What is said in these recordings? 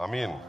Amin.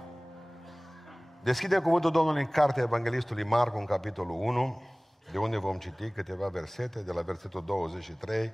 Deschide cuvântul Domnului în cartea Evanghelistului Marcu, în capitolul 1, de unde vom citi câteva versete, de la versetul 23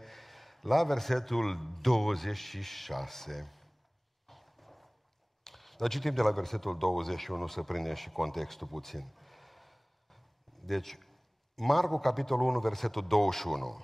la versetul 26. Dar citim de la versetul 21 să prindem și contextul puțin. Deci, Marcu, capitolul 1, versetul 21.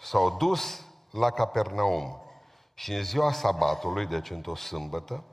S-au dus la Capernaum și în ziua sabatului, deci într-o sâmbătă,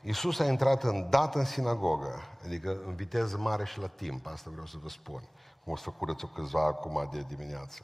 Iisus a intrat îndată în sinagogă, adică în viteză mare și la timp, asta vreau să vă spun, cum o să curăț-o câțiva acum de dimineață.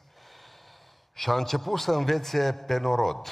Și a început să învețe pe norod.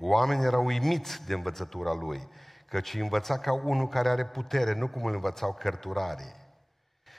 Oamenii erau uimiți de învățătura lui, căci învăța ca unul care are putere, nu cum îl învățau cărturarii.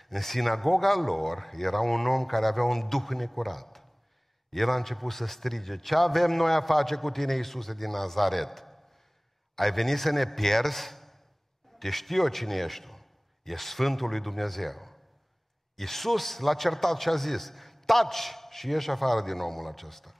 În sinagoga lor era un om care avea un duh necurat. El a început să strige, ce avem noi a face cu tine, Iisuse din Nazaret? Ai venit să ne pierzi? Te știu eu cine ești tu. E Sfântul lui Dumnezeu. Iisus l-a certat și a zis, taci și ieși afară din omul acesta.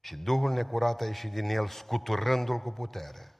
Și Duhul necurat a ieșit din el, scuturându-l cu putere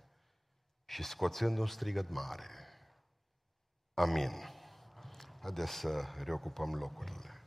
și scoțând un strigăt mare. Amin. Haideți să reocupăm locurile.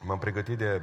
M-am pregătit de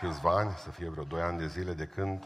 câțiva ani, să fie vreo 2 ani de zile de când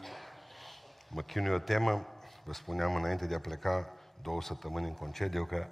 mă chinui o temă, vă spuneam înainte de a pleca două săptămâni în concediu că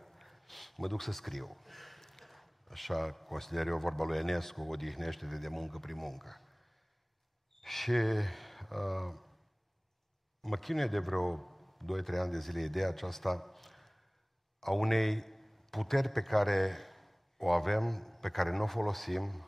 mă duc să scriu. Așa consider eu vorba lui Enescu, odihnește-te de muncă prin muncă. Și uh, mă chinuie de vreo 2-3 ani de zile ideea aceasta a unei puteri pe care o avem, pe care nu o folosim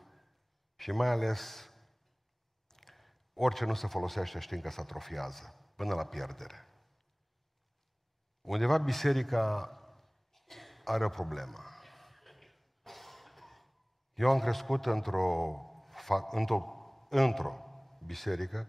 și mai ales orice nu se folosește știm că se atrofiază până la pierdere. Undeva biserica are o problemă. Eu am crescut într-o, într-o, într-o biserică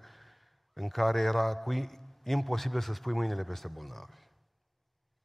în care era cu imposibil să spui mâinile peste bolnavi.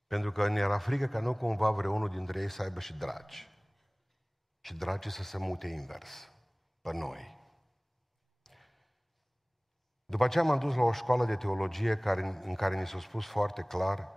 Pentru că ne era frică ca nu cumva vreunul dintre ei să aibă și dragi. Și dragii să se mute invers, pe noi. După aceea m-am dus la o școală de teologie care, în care ni s-a spus foarte clar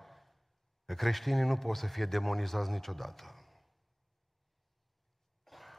că creștinii nu pot să fie demonizați niciodată.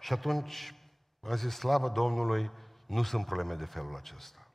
Și atunci am zis, slavă Domnului, nu sunt probleme de felul acesta.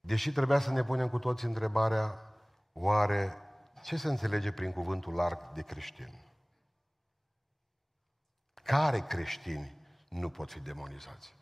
Deși trebuia să ne punem cu toți întrebarea, oare ce se înțelege prin cuvântul larg de creștin? Care creștini nu pot fi demonizați?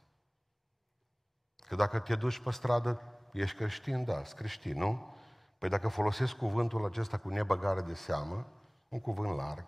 Că dacă te duci pe stradă, ești creștin, da, ești creștin, nu? Păi dacă folosesc cuvântul acesta cu nebăgare de seamă, un cuvânt larg,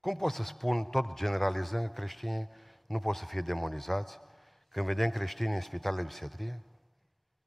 cum pot să spun, tot generalizând, că creștinii nu pot să fie demonizați? Când vedem creștinii în spitalele de psihiatrie?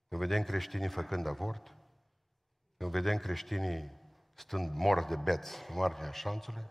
Când vedem creștinii făcând avort? Când vedem creștinii stând morți de beți în marginea șanțului?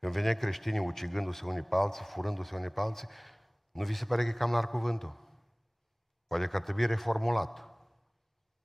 Când vedem creștinii ucigându-se unii pe alții, furându-se unii pe alții, nu vi se pare că e cam lar cuvântul? Poate că ar trebui reformulat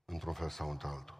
într-un fel sau într-altul.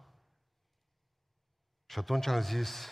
Și atunci am zis,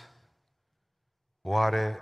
oare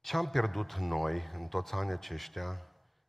ce am pierdut noi în toți anii aceștia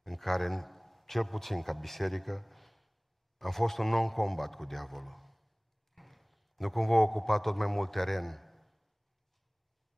în care, cel puțin ca biserică, am fost un non-combat cu diavolul? Nu cumva a ocupat tot mai mult teren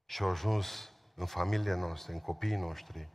și a ajuns în familiile noastre, în copiii noștri,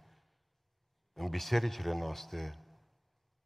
în bisericile noastre,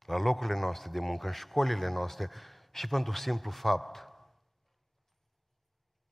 la locurile noastre de muncă, în școlile noastre și pentru simplu fapt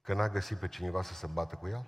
că n-a găsit pe cineva să se bată cu el?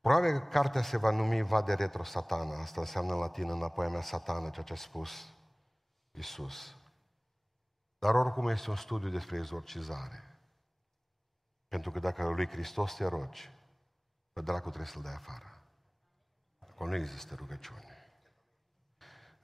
Probabil că cartea se va numi Va de retro satana. Asta înseamnă în latină înapoi a mea satană, ceea ce a spus Isus. Dar oricum este un studiu despre exorcizare. Pentru că dacă lui Hristos te rogi, pe dracu trebuie să-l dai afară. Acolo nu există rugăciune.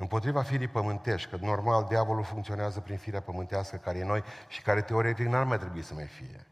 Împotriva firii pământești, că normal diavolul funcționează prin firea pământească care e noi și care teoretic n-ar mai trebui să mai fie.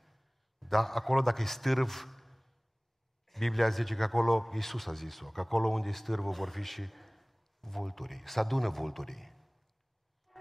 Da? Acolo dacă e stârv, Biblia zice că acolo, Iisus a zis-o, că acolo unde e stârvul vor fi și vulturii. Să adună vulturii.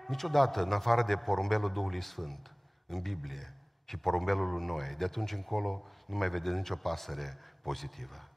Niciodată, în afară de porumbelul Duhului Sfânt, în Biblie, și porumbelul lui Noe, de atunci încolo nu mai vedeți nicio pasăre pozitivă.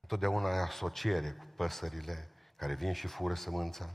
Întotdeauna ai asociere cu păsările care vin și fură sămânța.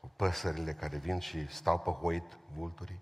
cu păsările care vin și stau pe hoit, vulturii,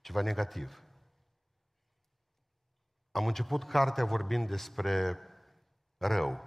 ceva negativ. Am început cartea vorbind despre rău,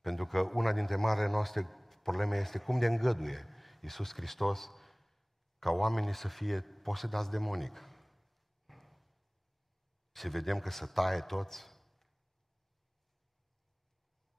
pentru că una dintre marile noastre probleme este cum de îngăduie Iisus Hristos ca oamenii să fie posedați demonic. Să vedem că se taie toți,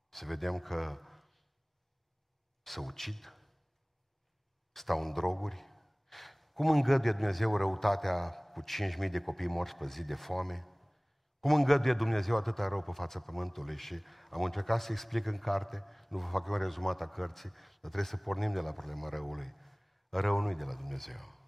să vedem că să ucid, stau în droguri. Cum îngăduie Dumnezeu răutatea cu 5.000 de copii morți pe zi de foame? Cum îngăduie Dumnezeu atâta rău pe fața pământului? Și am încercat să explic în carte, nu vă fac eu un rezumat a cărții, dar trebuie să pornim de la problema răului. Rău nu de la Dumnezeu.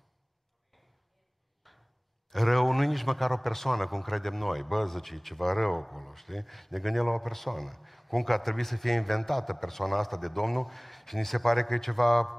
Rău nu e nici măcar o persoană, cum credem noi. Bă, zice, ceva rău acolo, știi? Ne gândim la o persoană. Cum că ar trebui să fie inventată persoana asta de Domnul și ni se pare că e ceva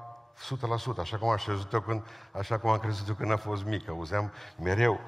100%, așa cum, am crezut eu când, așa cum am crezut eu când a fost mic. Auzeam mereu,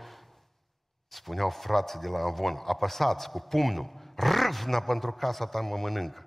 spuneau frații de la Avon, apăsați cu pumnul, râvna pentru casa ta mă mănâncă.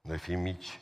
Noi fim mici.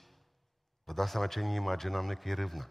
Vă dați seama ce ne imaginam noi că e râvna.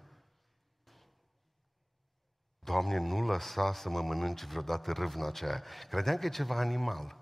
Doamne, nu lăsa să mă mănânci vreodată râvna aceea. Credeam că e ceva animal.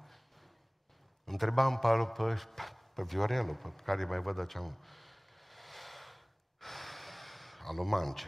Întrebam pe, pe, pe Viorelu, pe care mai văd acea alomance.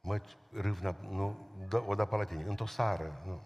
Mă, râvna, nu, dă, o da pe la tine, într-o sară. Nu.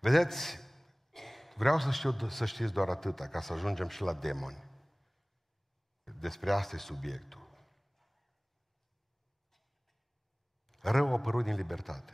Vedeți, vreau să știu, să știți doar atâta, ca să ajungem și la demoni. Despre asta e subiectul. Rău a apărut din libertate.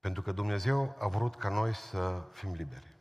Pentru că Dumnezeu a vrut ca noi să fim liberi.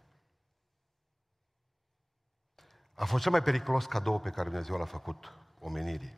A fost cel mai periculos cadou pe care Dumnezeu l-a făcut omenirii.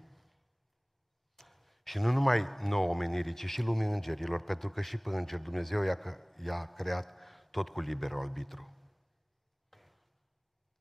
Și nu numai nouă omenirii, ci și lumii îngerilor, pentru că și pe îngeri Dumnezeu i-a, i-a creat tot cu liber arbitru.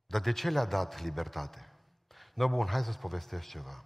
Dar de ce le-a dat libertate? No, bun, hai să-ți povestesc ceva.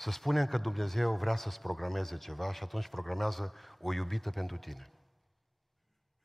Să spunem că Dumnezeu vrea să-ți programeze ceva și atunci programează o iubită pentru tine.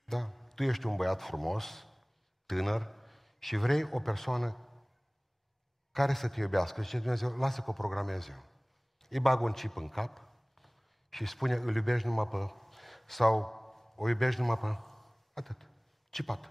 Da, tu ești un băiat frumos, tânăr, și vrei o persoană care să te iubească. Zice Dumnezeu, lasă că o programez eu. Îi bag un chip în cap și îi spune, îl iubești numai pe... Sau o iubești numai pe... Atât. Cipat.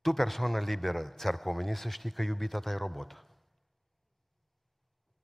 Tu, persoană liberă, ți-ar conveni să știi că iubita ta e robot.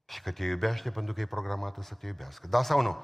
Și că te iubește pentru că e programată să te iubească. Da sau nu?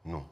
Nu.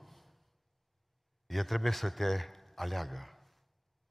El trebuie să te aleagă.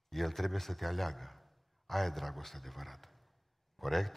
El trebuie să te aleagă. Aia e dragoste adevărată. Corect?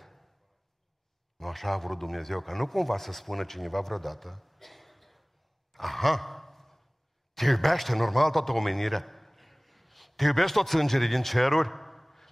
Nu așa a vrut Dumnezeu, ca nu cumva să spună cineva vreodată, aha, te iubește normal toată omenirea. Te iubesc toți îngerii din ceruri,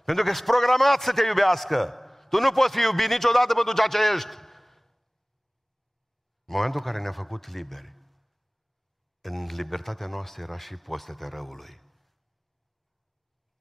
pentru că ești programat să te iubească. Tu nu poți fi iubit niciodată pentru ceea ce ești. În momentul în care ne-a făcut liberi, în libertatea noastră era și postete răului.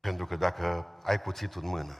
Pentru că dacă ai cuțitul în mână,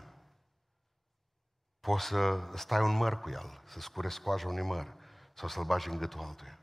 poți să stai un măr cu el, să scure scoaja unui măr sau să-l bagi în gâtul altuia.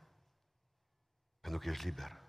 Pentru că ești liber.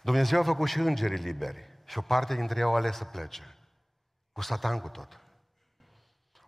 Dumnezeu a făcut și îngerii liberi și o parte dintre ei au ales să plece. Cu satan cu tot.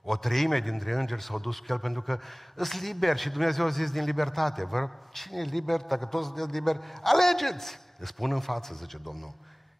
O treime dintre îngeri s-au dus cu el pentru că sunt liber și Dumnezeu a zis din libertate. Vă, cine e liber? Dacă toți sunteți liberi, alegeți! Îți spun în față, zice Domnul,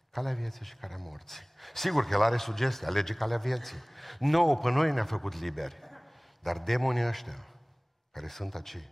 calea vieții și calea morții. Sigur că El are sugestii, alege calea vieții. Nouă, pe noi ne-a făcut liberi. Dar demonii ăștia, care sunt acei,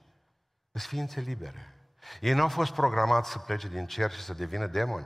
sunt ființe libere. Ei nu au fost programați să plece din cer și să devină demoni.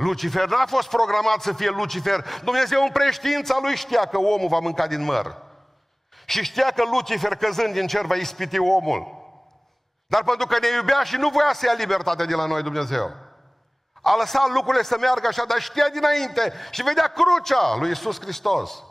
Lucifer n-a fost programat să fie Lucifer. Dumnezeu în preștiința lui știa că omul va mânca din măr. Și știa că Lucifer căzând din cer va ispiti omul. Dar pentru că ne iubea și nu voia să ia libertatea de la noi Dumnezeu. A lăsat lucrurile să meargă așa, dar știa dinainte și vedea crucea lui Isus Hristos.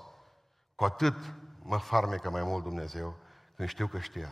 Cu atât mă farmecă mai mult Dumnezeu când știu că știa.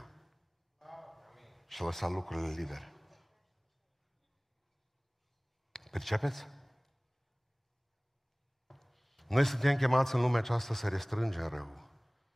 Și a lăsat lucrurile libere. Percepeți? Noi suntem chemați în lumea aceasta să restrângem rău,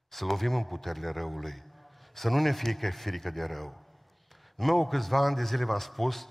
să lovim în puterile răului, să nu ne fie că frică de rău. În meu câțiva ani de zile v-am spus,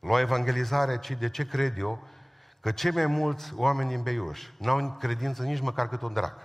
la o evangelizare, ci de ce cred eu că cei mai mulți oameni din Beiuș n-au credință nici măcar cât un drac.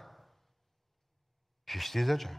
Și știți de ce?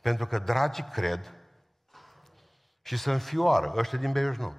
Pentru că dragii cred și să înfioară. Ăștia din Beiuș nu.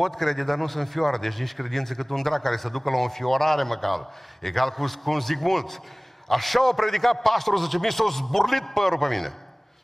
Pot crede, dar nu sunt fioară, deci nici credință cât un drac care să ducă la o înfiorare măcar. Egal cu, cum zic mulți. Așa o predicat pastorul, zice, mi s-a zburlit părul pe mine.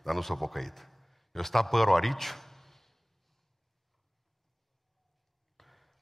Dar nu s-a pocăit. Eu sta părul arici.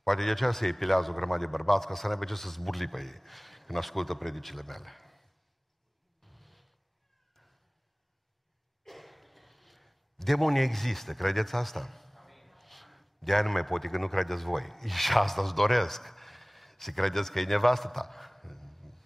Poate de aceea se epilează o grămadă de bărbați ca să nu aibă ce să zburli pe ei când ascultă predicile mele. Demonii există, credeți asta? De aia nu mai pot, că nu credeți voi. Și asta îți doresc. Și credeți că e nevastă ta,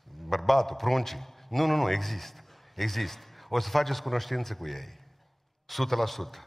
bărbatul, pruncii. Nu, nu, nu, există. Există. O să faceți cunoștință cu ei. 100%.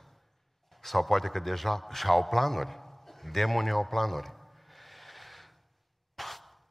Sau poate că deja și au planuri. Demonii au planuri.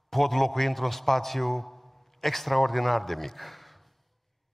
Pot locui într-un spațiu extraordinar de mic.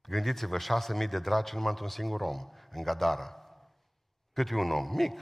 Gândiți-vă, șase mii de draci numai într-un singur om, în Gadara. Cât e un om? Mic.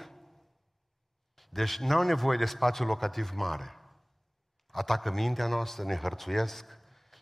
Deci n-au nevoie de spațiu locativ mare. Atacă mintea noastră, ne hărțuiesc,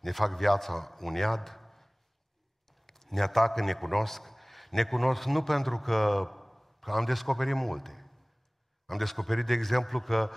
ne fac viața un iad, ne atacă, ne cunosc. Ne cunosc nu pentru că, că am descoperit multe. Am descoperit, de exemplu, că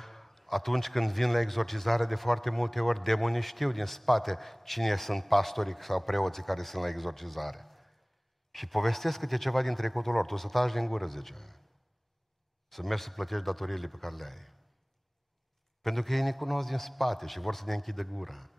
atunci când vin la exorcizare, de foarte multe ori, demonii știu din spate cine sunt pastorii sau preoții care sunt la exorcizare. Și povestesc câte ceva din trecutul lor. Tu să taci din gură, zice. Să mergi să plătești datoriile pe care le ai. Pentru că ei ne cunosc din spate și vor să ne închidă gura.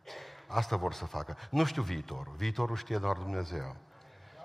Asta vor să facă. Nu știu viitorul. Viitorul știe doar Dumnezeu.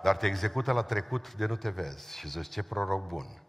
Dar te execută la trecut de nu te vezi. Și zici, ce proroc bun.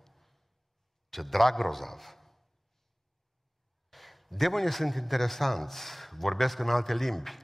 Ce drag grozav. Demonii sunt interesanți. Vorbesc în alte limbi.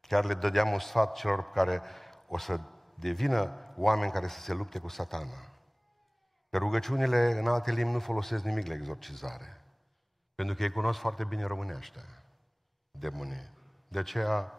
Chiar le dădeam un sfat celor care o să devină oameni care să se lupte cu satana. Că rugăciunile în alte limbi nu folosesc nimic la exorcizare. Pentru că ei cunosc foarte bine românește, demonii. De aceea,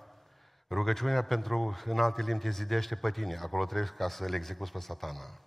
rugăciunea pentru în alte limbi te zidește pe tine. Acolo trebuie ca să le execuți pe satana.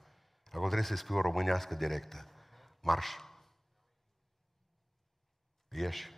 Acolo trebuie să spui o românească directă. Marș. Ieși.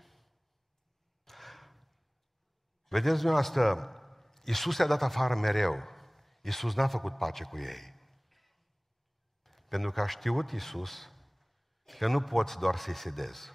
Vedeți dumneavoastră, Iisus i-a dat afară mereu. Iisus n-a făcut pace cu ei. Pentru că a știut Iisus că nu poți doar să-i sedezi.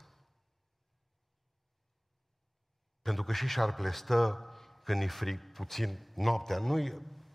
Pentru că și șarpele stă când e frig puțin noaptea, nu e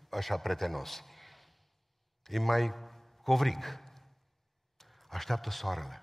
așa pretenos. E mai covrig. Așteaptă soarele.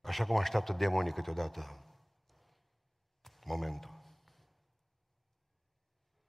Așa cum așteaptă demonii câteodată momentul.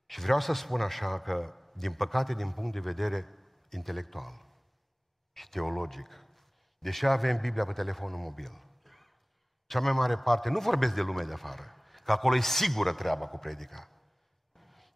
Și vreau să spun așa că, din păcate, din punct de vedere intelectual, și teologic. Deși avem Biblia pe telefonul mobil. Cea mai mare parte, nu vorbesc de lume de afară, că acolo e sigură treaba cu predica.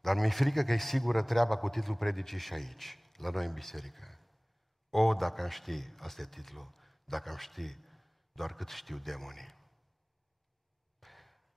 Dar mi-e frică că e sigură treaba cu titlul predicii și aici, la noi în biserică. O, dacă am ști, asta e titlul, dacă am ști doar cât știu demonii.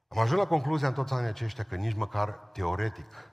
Am ajuns la concluzia în toți anii aceștia că nici măcar teoretic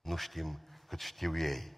nu știm cât știu ei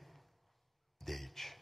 de aici.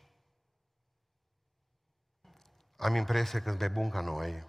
Am impresia că mai bun ca noi,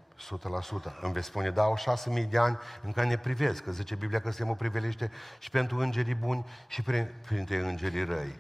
100%. Îmi veți spune, da, au șase mii de ani în care ne privesc, că zice Biblia că se mă privelește și pentru îngerii buni și printre îngerii răi.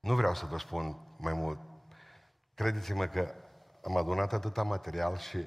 Nu vreau să vă spun mai mult. Credeți-mă că am adunat atâta material și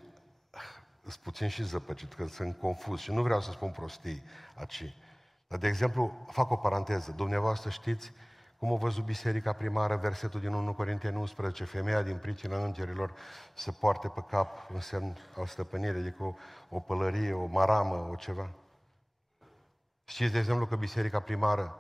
sunt puțin și zăpăcit, că sunt confuz și nu vreau să spun prostii aici. Dar, de exemplu, fac o paranteză. Dumneavoastră știți cum a văzut biserica primară, versetul din 1 Corinteni 11, femeia din pricina îngerilor se poarte pe cap în semn al stăpânirii, adică o, o pălărie, o maramă, o ceva. Știți, de exemplu, că biserica primară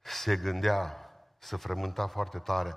se gândea să frământa foarte tare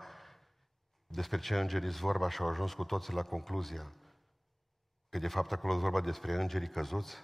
despre ce îngeri vorba și au ajuns cu toții la concluzia că de fapt acolo e vorba despre îngerii căzuți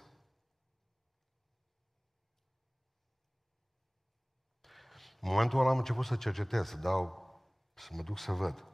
În momentul ăla am început să cercetez, să dau, să mă duc să văd.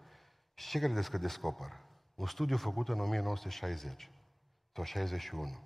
Și ce credeți că descoper? Un studiu făcut în 1960 sau 61,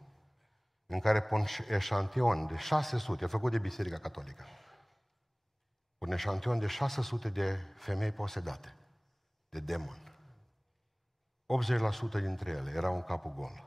în care pe un eșantion de 600, făcut de Biserica Catolică, un eșantion de 600 de femei posedate, de demon. 80% dintre ele erau în capul gol.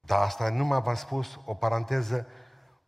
Dar asta nu m-a v-am spus o paranteză,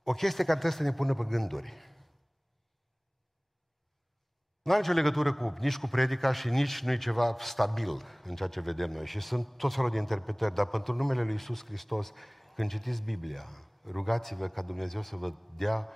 o chestie care trebuie să ne pună pe gânduri. Nu are nicio legătură cu, nici cu predica și nici nu e ceva stabil în ceea ce vedem noi. Și sunt tot felul de interpretări, dar pentru numele Lui Isus Hristos, când citiți Biblia, rugați-vă ca Dumnezeu să vă dea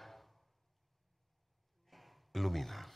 lumină.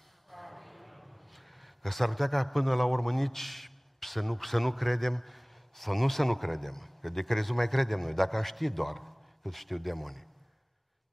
Că s-ar putea ca până la urmă nici să nu, să nu credem, să nu să nu credem. Că de crezut mai credem noi, dacă am ști doar cât știu demonii.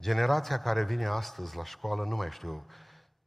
Generația care vine astăzi la școală nu mai știu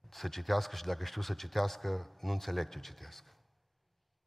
să citească și dacă știu să citească, nu înțeleg ce citesc.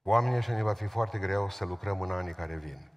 Oamenii ăștia ne va fi foarte greu să lucrăm în anii care vin.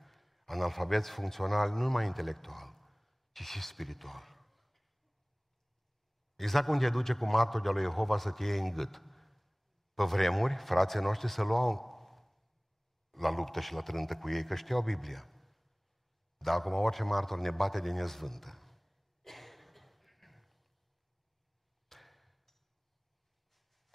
Analfabeți funcțional, nu numai intelectual, ci și spiritual. Exact cum te duce cu martul de lui Jehova să te iei în gât. Pe vremuri, frații noștri să luau la luptă și la trântă cu ei, că știau Biblia. Dar acum orice martor ne bate de nezvântă.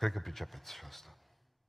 Cred că pricepeți și asta.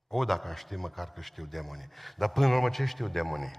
O, dacă am ști măcar că știu demonii. Dar până la urmă ce știu demonii?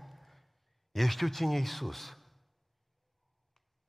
Ei știu cine e Isus.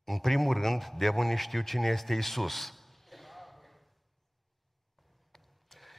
În primul rând, demonii știu cine este Isus.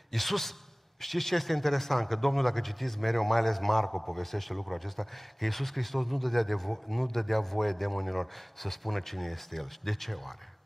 Isus, știți ce este interesant? Că Domnul, dacă citiți mereu, mai ales Marco povestește lucrul acesta, că Isus Hristos nu dădea, de vo- nu dădea voie demonilor să spună cine este El. De ce oare?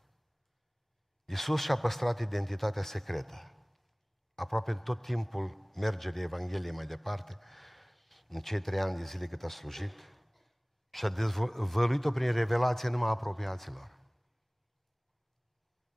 Isus și-a păstrat identitatea secretă aproape tot timpul mergerii Evangheliei mai departe, în cei trei ani de zile cât a slujit, și a dezvăluit-o prin revelație numai apropiaților.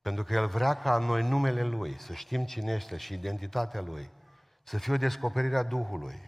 Pentru că El vrea ca noi numele Lui, să știm cine este și identitatea Lui, să fie o descoperire a Duhului.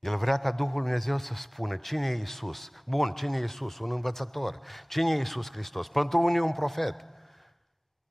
El vrea ca Duhul Dumnezeu să spună cine e Isus. Bun, cine e Isus? Un învățător. Cine e Isus Hristos? Pentru unii un profet.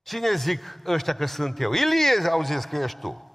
Cine zic ăștia că sunt eu? Ilie au zis că ești tu.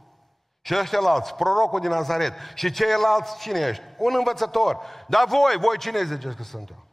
Și ăștia alți, prorocul din Nazaret. Și ceilalți, cine ești? Un învățător. Dar voi, voi cine ziceți că sunt eu?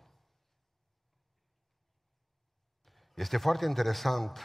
Este foarte interesant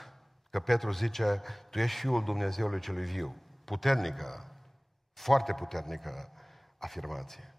că Petru zice, tu ești Fiul Dumnezeului celui viu. Puternică, foarte puternică afirmație.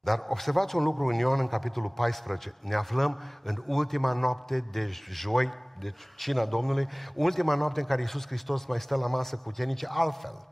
Dar observați un lucru în Ioan, în capitolul 14. Ne aflăm în ultima noapte de joi, de cina Domnului, ultima noapte în care Iisus Hristos mai stă la masă cu ucenicii altfel.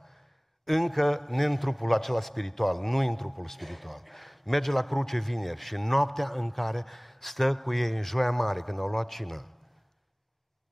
Încă ne în trupul acela spiritual, nu în trupul spiritual. Merge la cruce vineri și noaptea în care stă cu ei în joia mare, când au luat cină.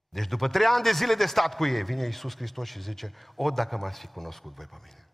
Deci după trei ani de zile de stat cu ei, vine Iisus Hristos și zice, o, dacă m-ați fi cunoscut voi pe mine.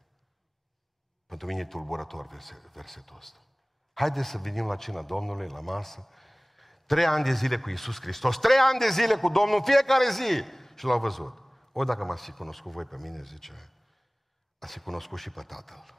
Pentru mine e tulburător versetul ăsta. Haideți să venim la cina Domnului, la masă. Trei ani de zile cu Isus Hristos, trei ani de zile cu Domnul, fiecare zi. Și l-au văzut. O, dacă m-ați fi cunoscut voi pe mine, zice, ați fi cunoscut și pe Tatăl.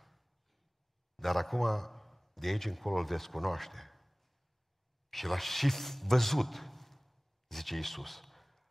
Dar acum, de aici încolo îl veți cunoaște. Și l-a și văzut, zice Isus.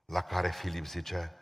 La care Filip zice,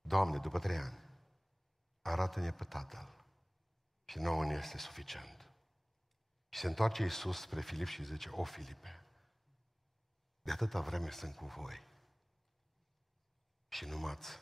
Doamne, după trei ani, arată-ne pe Tatăl. Și nouă ne este suficient. Și se întoarce Iisus spre Filip și zice, o Filipe, de atâta vreme sunt cu voi și nu m-ați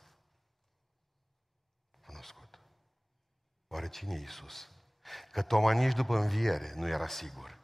cunoscut. Oare cine e Iisus? Că Toma nici după înviere nu era sigur.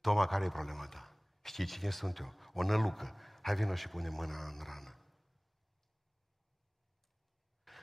Toma, care e problema ta? Știi cine sunt eu? O nălucă. Hai vină și pune mâna în rană.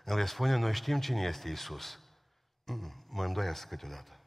Îmi spune, noi știm cine este Iisus. Mm, mă îndoiesc câteodată.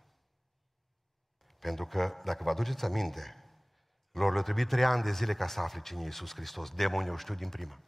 Pentru că, dacă vă aduceți aminte, lor le trebuie trei ani de zile ca să afle cine e Iisus Hristos. Demonii o știu din prima.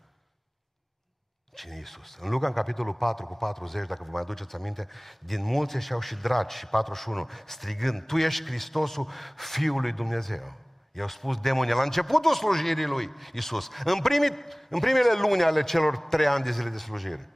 Cine e Iisus? În Luca, în capitolul 4 cu 40, dacă vă mai aduceți aminte, din mulți și-au și dragi și 41, strigând, Tu ești Hristosul Fiului Dumnezeu. I-au spus demonii la începutul slujirii lui Iisus, în, primii, în primele luni ale celor trei ani de zile de slujire.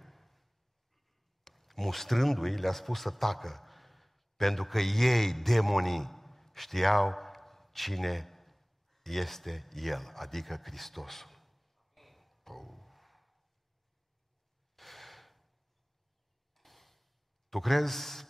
Mustrându-i, le-a spus să tacă, pentru că ei, demonii, știau cine este El, adică Hristosul. Tu crezi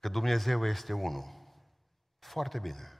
că Dumnezeu este unul? Foarte bine.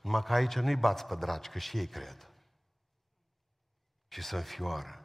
Numai că aici nu-i bați pe dragi, că și ei cred. Și să înfioară.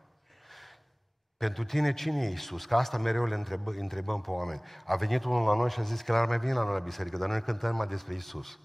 Pentru tine cine e Iisus? Că asta mereu le întrebă, întrebăm pe oameni. A venit unul la noi și a zis că el ar mai veni la noi la biserică, dar noi cântăm mai despre Iisus.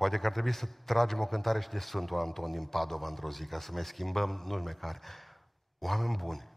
Poate că ar trebui să tragem o cântare și de Sfântul Anton din Padova într-o zi, ca să mai schimbăm, nu știu mai care. Oameni buni.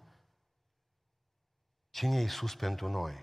Cine e Iisus pentru noi?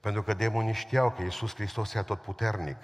Pentru că demonii știau că Iisus Hristos e tot puternic.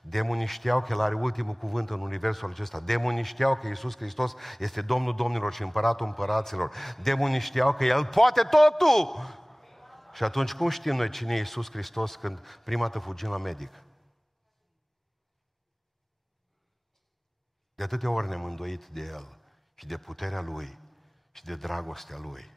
Demonii știau că El are ultimul cuvânt în universul acesta. Demonii știau că Iisus Hristos este Domnul Domnilor și Împăratul Împăraților. Demonii știau că El poate totul! Și atunci cum știm noi cine e Iisus Hristos când prima dată fugim la medic? De atâtea ori ne-am îndoit de El și de puterea Lui și de dragostea Lui.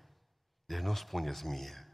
Deci nu spuneți mie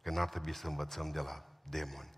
că n-ar trebui să învățăm de la demoni.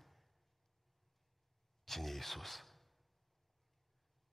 Cine e Iisus?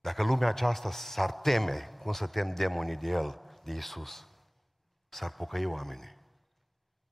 Dacă lumea aceasta s-ar teme, cum să tem demonii de El, de Iisus, s-ar pocăi oamenii.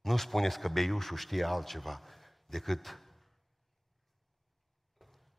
Nu spuneți că beiușul știe altceva decât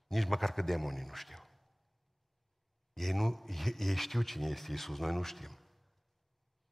nici măcar că demonii nu știu. Ei, nu, ei, ei știu cine este Isus, noi nu știm.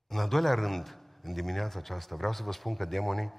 În al doilea rând, în dimineața aceasta, vreau să vă spun că demonii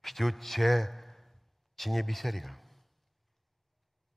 știu ce, cine e biserica.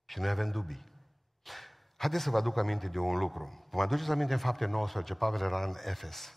Și noi avem dubii. Haideți să vă aduc aminte de un lucru. Vă aduceți aminte în fapte 19, Pavel era în Efes.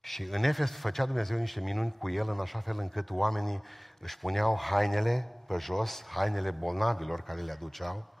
Și în Efes făcea Dumnezeu niște minuni cu el în așa fel încât oamenii își puneau hainele pe jos, hainele bolnavilor care le aduceau,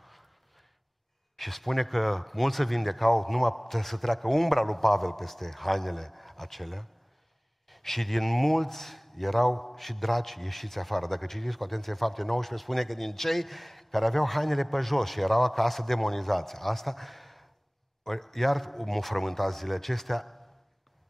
și spune că mulți se vindecau, numai trebuie să treacă umbra lui Pavel peste hainele acelea. Și din mulți erau și dragi ieșiți afară. Dacă citiți cu atenție fapte 19, spune că din cei care aveau hainele pe jos și erau acasă demonizați. Asta, iar mă frământați zilele acestea,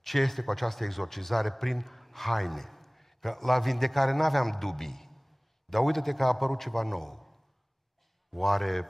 ce este cu această exorcizare prin haine. Că la vindecare nu aveam dubii. Dar uite-te că a apărut ceva nou. Oare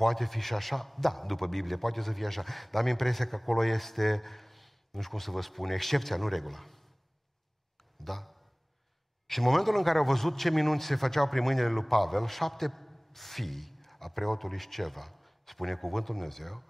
Poate fi și așa? Da, după Biblie, poate să fie așa. Dar am impresia că acolo este, nu știu cum să vă spun, excepția, nu regula. Da? Și în momentul în care au văzut ce minuni se făceau prin mâinile lui Pavel, șapte fii a preotului Sceva, spune cuvântul Dumnezeu,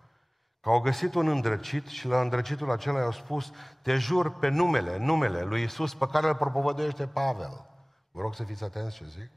că au găsit un îndrăcit și la îndrăcitul acela i-au spus, te jur pe numele, numele lui Isus pe care îl propovăduiește Pavel. Vă rog să fiți atenți ce zic.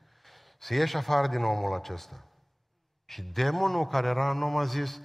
Să ieși afară din omul acesta. Și demonul care era în om a zis,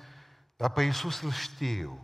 dar pe Iisus îl știu,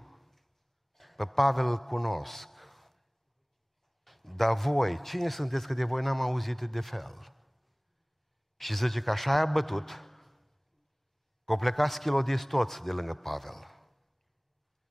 pe Pavel îl cunosc. Dar voi, cine sunteți că de voi n-am auzit de fel? Și zice că așa a bătut, că au plecat schilodiți toți de lângă Pavel.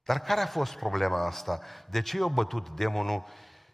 Dar care a fost problema asta? De ce i-a bătut demonul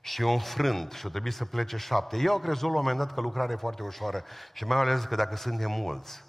și i-a înfrânt și a trebuit să plece șapte? Eu au crezut la un moment dat că lucrarea e foarte ușoară și mai ales că dacă suntem mulți,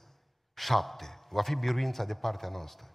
șapte. Va fi biruința de partea noastră.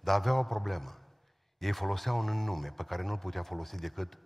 Dar avea o problemă. Ei foloseau un nume pe care nu-l putea folosi decât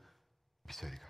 biserica.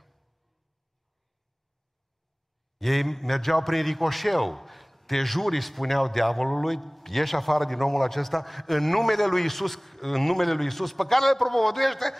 Ei mergeau prin ricoșeu. Te juri, spuneau diavolului, ieși afară din omul acesta în numele lui Isus, în numele lui Isus, pe care le propovăduiește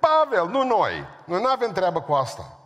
Pavel, nu noi. Noi nu avem treabă cu asta.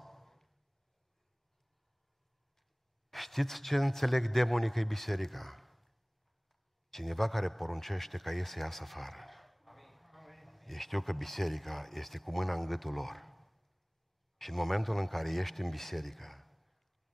Știți ce înțeleg demonii că e biserica? Cineva care poruncește ca ei să iasă afară. Ei știu că biserica este cu mâna în gâtul lor. Și în momentul în care ești în biserică,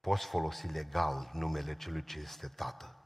poți folosi legal numele celui ce este tată,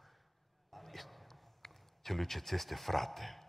celui ce ți este frate,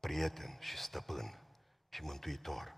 prieten și stăpân și mântuitor.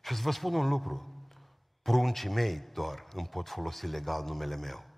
Și să vă spun un lucru, pruncii mei doar îmi pot folosi legal numele meu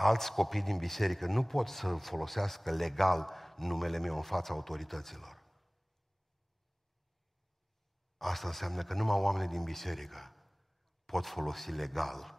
alți copii din biserică nu pot să folosească legal numele meu în fața autorităților. Asta înseamnă că numai oamenii din biserică pot folosi legal.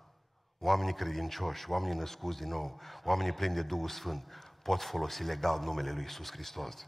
Oamenii credincioși, oamenii născuți din nou, oamenii plini de Duhul Sfânt, pot folosi legal numele lui Isus Hristos.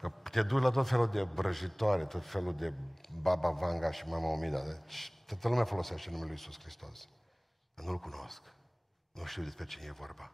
Că te duci la tot felul de brăjitoare, tot felul de Baba Vanga și Mama Omida. Deci, toată lumea folosește numele lui Isus Hristos. Dar nu-L cunosc. Nu știu despre cine e vorba.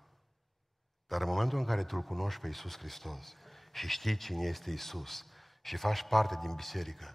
Dar în momentul în care tu îl cunoști pe Iisus Hristos și știi cine este Iisus și faci parte din biserică,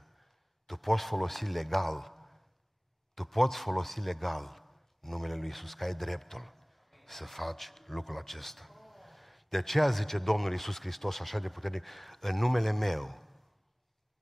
tu poți folosi legal, tu poți folosi legal numele lui Iisus, că ai dreptul să faci lucrul acesta. De aceea zice Domnul Iisus Hristos așa de puternic, în numele meu,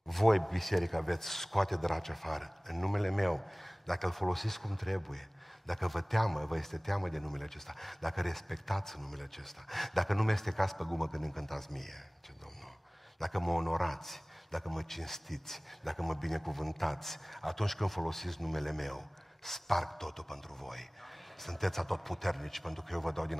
voi, biserica, veți scoate draci afară, în numele meu, dacă îl folosiți cum trebuie, dacă vă teamă, vă este teamă de numele acesta, dacă respectați numele acesta, dacă nu mestecați pe gumă când încântați mie, ce Domnul, dacă mă onorați, dacă mă cinstiți, dacă mă binecuvântați, atunci când folosiți numele meu, sparg totul pentru voi. Sunteți atotputernici, pentru că eu vă dau din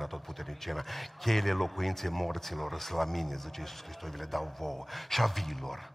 atotputernicia mea. Cheile locuinței morților sunt la mine, zice Iisus Hristos, vi le dau vouă. Și a viilor,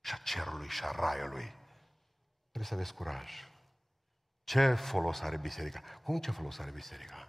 și a cerului, și a raiului. Trebuie să aveți curaj. Ce folos are biserica? Cum ce folos are biserica?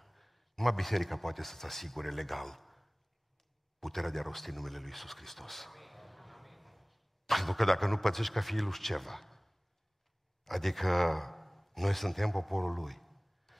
Numai biserica poate să-ți asigure legal puterea de a rosti numele Lui Iisus Hristos. Pentru că dacă nu pățești ca fiul lui ceva, adică noi suntem poporul Lui,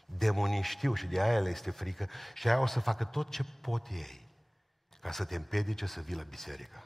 demonii știu și de aia le este frică și aia o să facă tot ce pot ei ca să te împiedice să vii la biserică.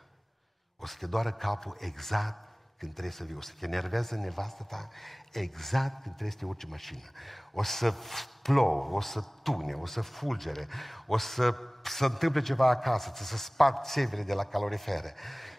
O să te doară capul exact când trebuie să vii. O să te enerveze nevastă ta exact când trebuie să te urci mașină. O să plouă, o să tune, o să fulgere, o să se întâmple ceva acasă, să se sparg țevile de la calorifere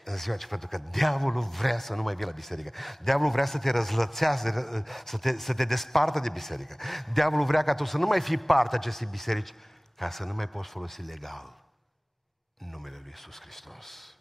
în ziua ce pentru că diavolul vrea să nu mai vii la biserică. Diavolul vrea să te răzlățească, să te, să te despartă de biserică. Diavolul vrea ca tu să nu mai fii parte acestei biserici, ca să nu mai poți folosi legal numele Lui Iisus Hristos.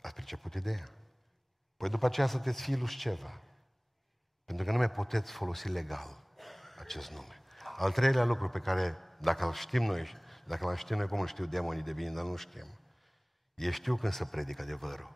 Ați priceput ideea? Păi după aceea să te fii ceva. Pentru că nu mai puteți folosi legal acest nume. Al treilea lucru pe care, dacă îl știm noi, dacă îl știm noi cum îl știu demonii de bine, dar nu știm. E știu când să predică adevărul.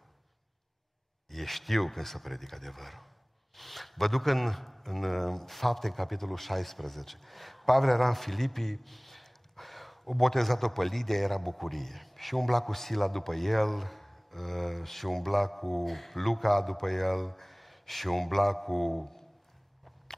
E știu când să predică adevărul. Vă duc în, în fapte, în capitolul 16. Pavel era în Filipii, o botezat-o pe Lidia, era bucurie. Și umbla cu Sila după el, uh, și umbla cu Luca după el, și umbla cu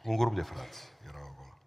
un grup de frați. Erau acolo.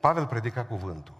Pavel predica cuvântul.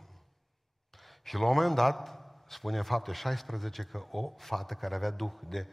Și la un moment dat, spune în fapte 16 că o fată care avea duh de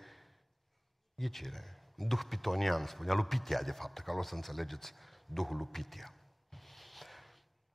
ghicire, duh pitonian, spunea Lupitia, de fapt, ca o să înțelegeți duhul Lupitia.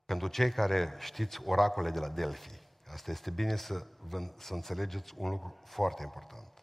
Pentru cei care știți oracole de la Delphi, asta este bine să, vă, să înțelegeți un lucru foarte important.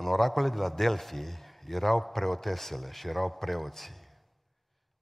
În oracole de la Delphi erau preotesele și erau preoții.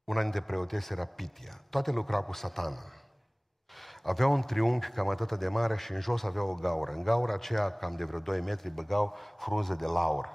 Una dintre preotese era Pitia. Toate lucrau cu satana. Avea un triunghi cam atât de mare și în jos avea o gaură. În gaura aceea, cam de vreo 2 metri, băgau frunze de laur.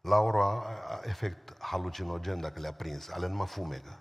Laurul a efect halucinogen dacă le-a prins, ale numai fumegă.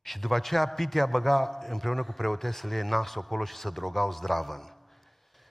Și după aceea Pitia băga împreună cu preotesele ei nasul acolo și să drogau zdravăn.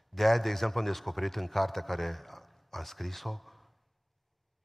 De aia, de exemplu, am descoperit în cartea care am scris-o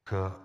că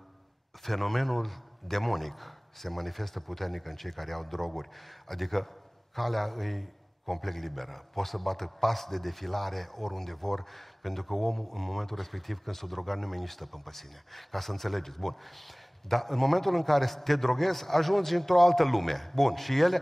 fenomenul demonic se manifestă puternic în cei care au droguri. Adică calea îi complet liberă. Pot să bată pas de defilare oriunde vor, pentru că omul, în momentul respectiv, când s-o droga, nu mai stăpân pe sine. Ca să înțelegeți. Bun. Dar în momentul în care te droghezi, ajungi într-o altă lume. Bun. Și ele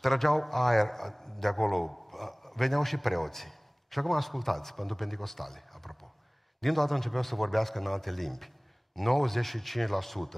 trăgeau aer de acolo. Veneau și preoții. Și acum ascultați, pentru pentecostale, apropo. Din toată începeau să vorbească în alte limbi.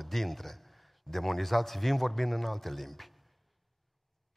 95% dintre demonizați vin vorbind în alte limbi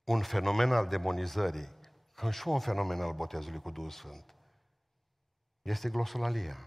un fenomen al demonizării, când și un fenomen al botezului cu Duhul Sfânt, este glosolalia.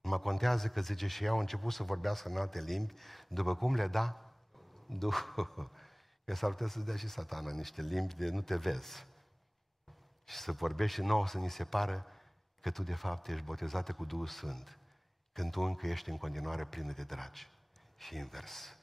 Mă contează că zice și ei au început să vorbească în alte limbi, după cum le da Duhul. Că s-ar putea să-ți dea și satana niște limbi de nu te vezi. Și să vorbești și nouă să ni se pară că tu de fapt ești botezată cu Duhul Sfânt, când tu încă ești în continuare plină de dragi. Și invers.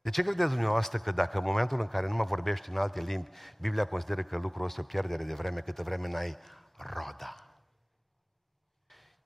De ce credeți dumneavoastră că dacă în momentul în care nu mă vorbești în alte limbi, Biblia consideră că lucrul ăsta e o pierdere de vreme câtă vreme n-ai roda?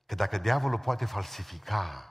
Că dacă diavolul poate falsifica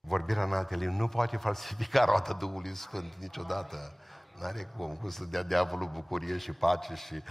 vorbirea în alte limbi, nu poate falsifica roada Duhului Sfânt niciodată. N-are cum, cum să dea diavolul bucurie și pace și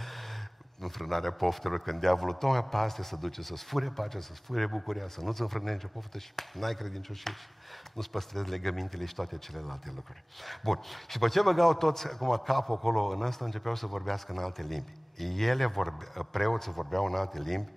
înfrânarea poftelor, când diavolul tocmai pe astea să duce să-ți fure pacea, să-ți fure bucuria, să nu-ți înfrâne nicio poftă și n-ai credincioșie nu-ți păstrezi legămintele și toate celelalte lucruri. Bun. Și după ce băgau toți acum capul acolo în ăsta, începeau să vorbească în alte limbi. Ele, vorbe, preoții vorbeau în alte limbi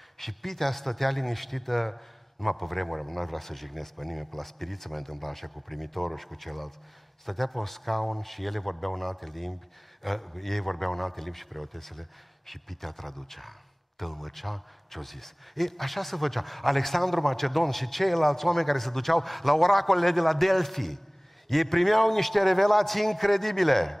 și Pitea stătea liniștită, numai pe vremuri, nu vrea să jignesc pe nimeni, pe la spirit se mai întâmpla așa cu primitorul și cu celălalt. Stătea pe un scaun și ele vorbeau în alte limbi, uh, ei vorbeau în alte limbi și preotesele și Pitea traducea tălmăcea ce-o zis. E, așa se făcea. Alexandru Macedon și ceilalți oameni care se duceau la oracolele de la Delphi, ei primeau niște revelații incredibile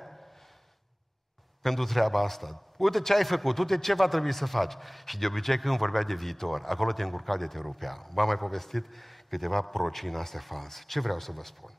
pentru treaba asta. Uite ce ai făcut, uite ce va trebui să faci. Și de obicei când vorbea de viitor, acolo te încurca de te rupea. V-am mai povestit câteva procii astea false. Ce vreau să vă spun?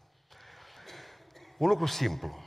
Un lucru simplu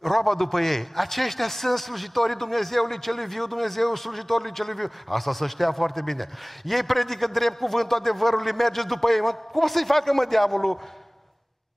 roaba după ei. Aceștia sunt slujitorii Dumnezeului celui viu, Dumnezeu slujitorului celui viu. Asta să știa foarte bine. Ei predică drept cuvântul adevărului, mergeți după ei. Mă, cum să-i facă, mă, diavolul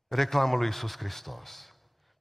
reclamă lui Iisus Hristos?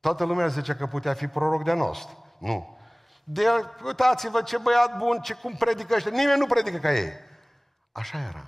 Toată lumea zice că putea fi proroc de nostru. Nu. De, uitați-vă ce băiat bun, ce cum predică ăștia. Nimeni nu predică ca ei. Așa era.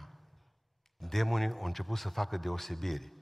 Demonii au început să facă deosebiri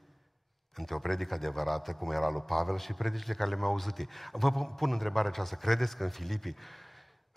între o predică adevărată, cum era lui Pavel, și predicile care le-am auzit ei. Vă pun întrebarea aceasta. Credeți că în Filipii,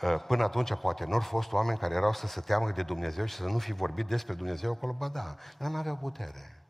ă, până atunci, poate, nu au fost oameni care erau să se teamă de Dumnezeu și să nu fi vorbit despre Dumnezeu acolo? Ba da, dar nu aveau putere.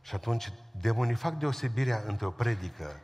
Și atunci demonii fac deosebirea între o predică,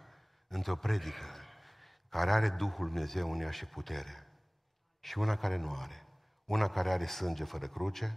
între o predică care are Duhul Dumnezeu în ea și putere și una care nu are. Una care are sânge fără cruce,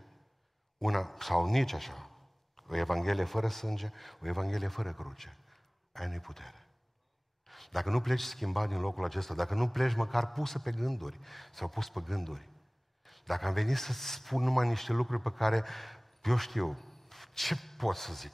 una, sau nici așa, o Evanghelie fără sânge, o Evanghelie fără cruce. Aia nu-i putere. Dacă nu pleci schimbat din locul acesta, dacă nu pleci măcar pusă pe gânduri, sau pus pe gânduri, dacă am venit să spun numai niște lucruri pe care, eu știu, ce pot să zic?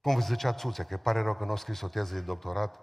Cum vă zicea Țuțea, că pare rău că nu a scris o teză de doctorat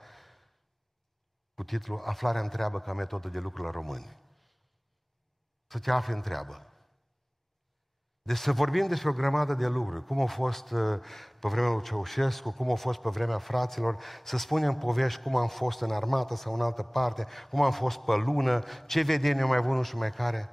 cu titlul Aflarea întreabă ca metodă de lucru la români. Să te afli întreabă. Deci să vorbim despre o grămadă de lucruri, cum au fost uh, pe vremea lui Ceaușescu, cum au fost pe vremea fraților, să spunem povești cum am fost în armată sau în altă parte, cum am fost pe lună, ce vedeni au mai avut nu știu mai care.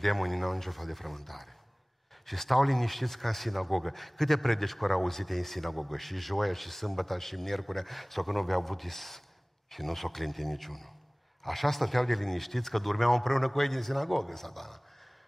Demonii n-au nicio fel de frământare. Și stau liniștiți ca în sinagogă. Câte predici au auzite în sinagogă? Și joia, și sâmbătă, și miercurea, sau că nu aveau avut și nu s-o clinti niciunul. Așa stăteau de liniștiți că dormeau împreună cu ei din sinagogă, satana.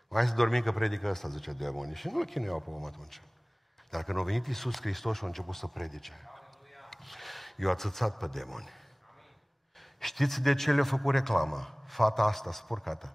Hai să dormim că predică asta, zice demonii. Și nu-l chinuiau pe om atunci. Dar când a venit Iisus Hristos și a început să predice, i-a țățat pe demoni. Știți de ce le-a făcut reclamă? Fata asta spurcată.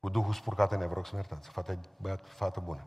Cu Duhul spurcată ne rog să mă iertați. Fata, băiat, fată bună.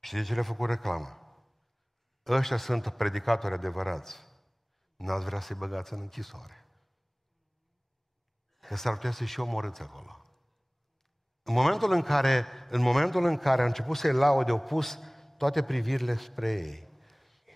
Știți de ce le-a făcut reclamă? Ăștia sunt predicatori adevărați. N-ați vrea să-i băgați în închisoare. Că s-ar putea să și omorâți acolo. În momentul în care, în momentul în care a început să-i laude, au pus toate privirile spre ei.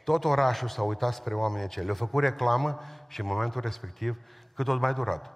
Tot orașul s-a uitat spre oamenii aceia. Le-au făcut reclamă și în momentul respectiv, cât o mai durat?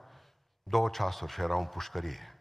Două ceasuri și erau în pușcărie.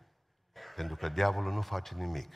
Pentru că diavolul nu face nimic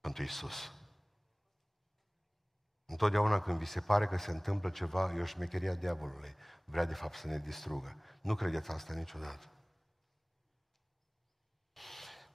pentru Isus. Întotdeauna când vi se pare că se întâmplă ceva, e o șmecheria diavolului. Vrea de fapt să ne distrugă. Nu credeți asta niciodată.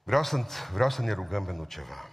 Vreau să, vreau să ne rugăm pentru ceva.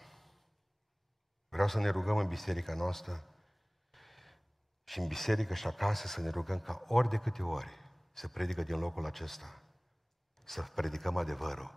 Vreau să ne rugăm în biserica noastră și în biserică și acasă să ne rugăm ca ori de câte ori să predică din locul acesta, să predicăm adevărul.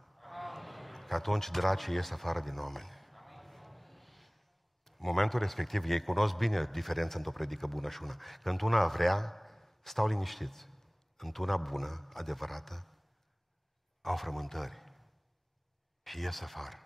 Că atunci dracii ies afară din oameni. În momentul respectiv, ei cunosc bine diferența între o predică bună și una. Când una vrea, stau liniștiți. Într-una bună, adevărată, au frământări și ies afară.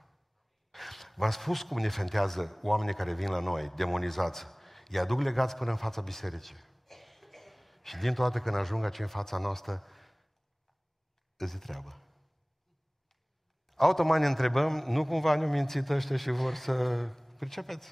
V-am spus cum ne fentează oamenii care vin la noi, demonizați. Îi aduc legați până în fața bisericii. Și din toate când ajung aici în fața noastră, îți treabă. Automat ne întrebăm, nu cumva ne-au mințit ăștia și vor să... Pricepeți?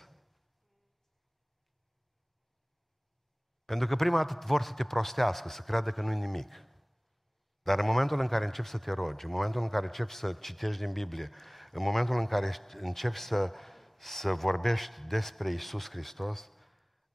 Pentru că prima dată vor să te prostească, să creadă că nu-i nimic. Dar în momentul în care începi să te rogi, în momentul în care începi să citești din Biblie, în momentul în care începi să, să vorbești despre Isus Hristos,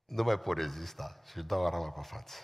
nu mai pot rezista și își dau arama pe față.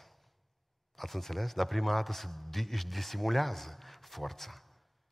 Ați înțeles? Dar prima dată se, își disimulează forța,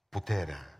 puterea.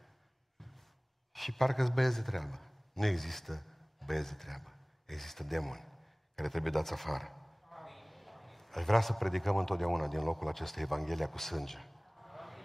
Și parcă îți băieți de treabă. Nu există băieți de treabă. Există demoni care trebuie dați afară. Aș vrea să predicăm întotdeauna din locul acesta Evanghelia cu sânge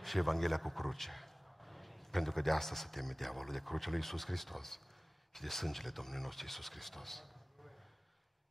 și Evanghelia cu cruce. Pentru că de asta se teme diavolul, de crucea lui Iisus Hristos și de sângele Domnului nostru Iisus Hristos.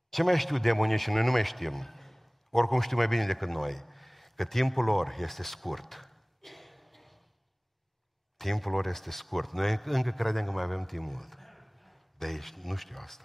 Ce mai știu demonii și noi nu mai știm? Oricum știu mai bine decât noi, că timpul lor este scurt. Timpul lor este scurt. Noi încă credem că mai avem timp mult. Dar ești, nu știu asta.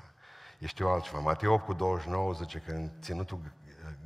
Eu știu altceva. Matei 8 cu 29 zice că în ținutul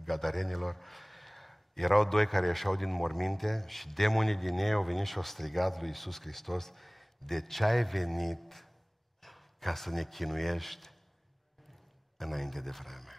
gadarenilor erau doi care ieșeau din morminte și demonii din ei au venit și au strigat lui Iisus Hristos, de ce ai venit ca să ne chinuiești înainte de vreme?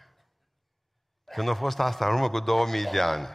Când a fost asta, în urmă cu 2000 de ani,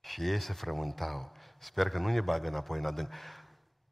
și ei se frământau, sper că nu ne bagă înapoi în adânc.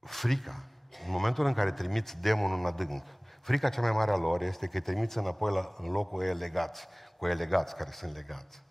Frica, în momentul în care trimiți demonul în adânc, frica cea mai mare a lor este că îi trimiți înapoi la, în locul ei legați, cu ei legați care sunt legați.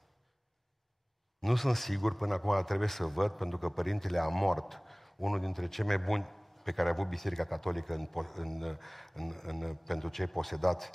Nu sunt sigur, până acum trebuie să văd, pentru că părintele a mort, unul dintre cei mai buni pe care a avut Biserica Catolică în, în, în, în, pentru cei posedați,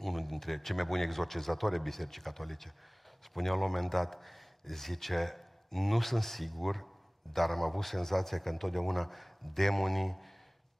unul dintre cei mai buni exorcizatori ai Bisericii Catolice, spunea la un moment dat, zice, nu sunt sigur, dar am avut senzația că întotdeauna demonii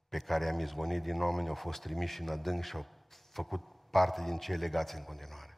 pe care i-am izgonit din oameni au fost trimiși în adânc și au făcut parte din cei legați în continuare.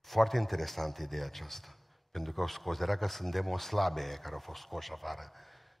Foarte interesantă ideea aceasta. Pentru că o considera că sunt demoni slabe care au fost scoși afară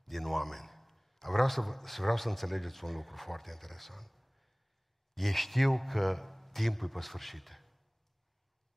din oameni. Vreau să, vreau să înțelegeți un lucru foarte interesant. Ei știu că timpul e pe sfârșit.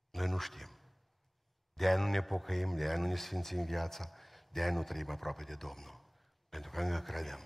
Noi nu știm. De aia nu ne pocăim, de aia nu ne sfințim viața, de aia nu trăim aproape de Domnul. Pentru că încă credem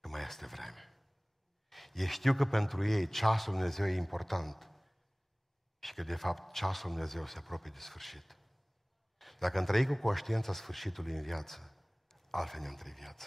că mai este vreme. Ei știu că pentru ei ceasul Dumnezeu e important și că de fapt ceasul Dumnezeu se apropie de sfârșit. Dacă am trăit cu conștiința sfârșitului în viață, altfel ne-am trăit viața.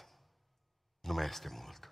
Nu mai este mult.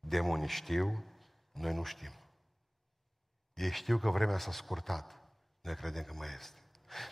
Demonii știu, noi nu știm. Ei știu că vremea s-a scurtat. Noi credem că mai este.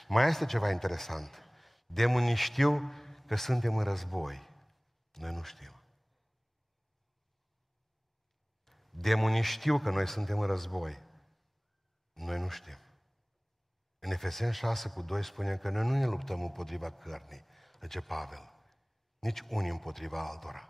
Mai este ceva interesant. Demonii știu că suntem în război. Noi nu știm. Demonii știu că noi suntem în război. Noi nu știm. În Efeseni 6 cu 2 spune că noi nu ne luptăm împotriva cărnii, zice Pavel, nici unii împotriva altora.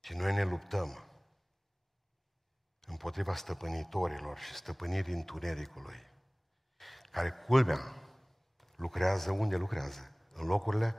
Și noi ne luptăm împotriva stăpânitorilor și stăpânirii întunericului, care, culmea, lucrează unde lucrează? În locurile?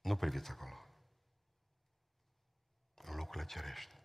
Nu priviți acolo. În locurile cerești.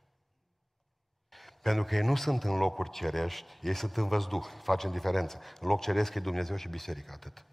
Pentru că ei nu sunt în locuri cerești, ei sunt în văzduh, facem diferență. În loc ceresc e Dumnezeu și biserica, atât.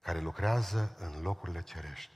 Care lucrează în locurile cerești.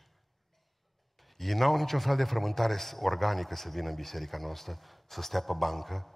Ei n-au niciun fel de frământare organică să vină în biserica noastră, să stea pe bancă,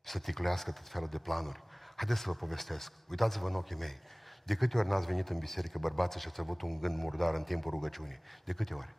să ticluiască tot felul de planuri. Haideți să vă povestesc. Uitați-vă în ochii mei. De câte ori n-ați venit în biserică, bărbații, și ați avut un gând murdar în timpul rugăciunii? De câte ori?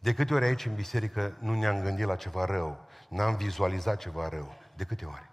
De câte ori aici în biserică nu ne-am gândit la ceva rău, n-am vizualizat ceva rău? De câte ori?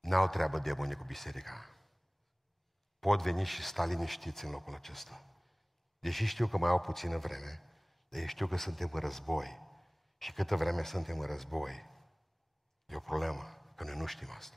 N-au treabă demonii cu biserica. Pot veni și sta liniștiți în locul acesta. Deși știu că mai au puțină vreme, dar știu că suntem în război. Și câtă vreme suntem în război, e o problemă, că noi nu știm asta.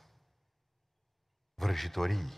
Vrăjitorii,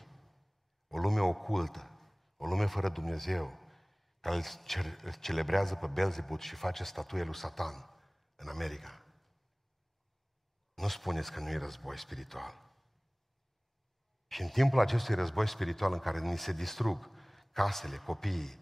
o lume ocultă, o lume fără Dumnezeu, care îl celebrează pe Belzebut și face statuie lui Satan în America. Nu spuneți că nu e război spiritual. Și în timpul acestui război spiritual în care ni se distrug casele, copiii,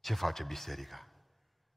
ce face biserica?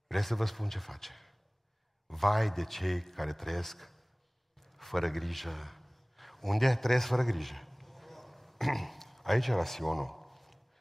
Vreți să vă spun ce face? Vai de cei care trăiesc fără grijă. Unde trăiesc fără grijă? Aici era Sionul.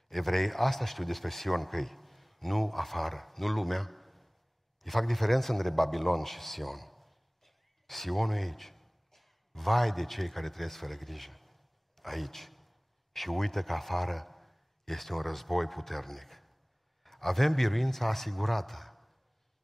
Evrei, asta știu despre Sion că nu afară, nu lumea. Îi fac diferență între Babilon și Sion. Sionul e aici. Vai de cei care trăiesc fără grijă. Aici. Și uită că afară este un război puternic. Avem biruința asigurată,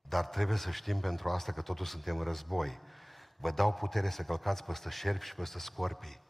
dar trebuie să știm pentru asta că totul suntem în război. Vă dau putere să călcați peste șerpi și peste scorpii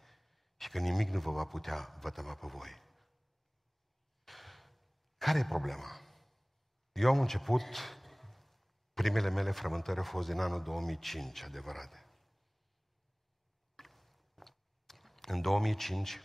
și că nimic nu vă va putea vătăma pe voi. Care e problema? Eu am început, primele mele frământări au fost din anul 2005, adevărate. În 2005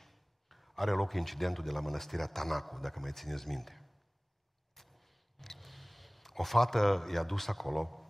are loc incidentul de la mănăstirea Tanacu, dacă mai țineți minte. O fată i-a dus acolo,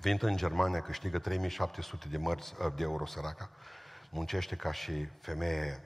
venind în Germania, câștigă 3700 de, mărți, de euro săraca, muncește ca și femeie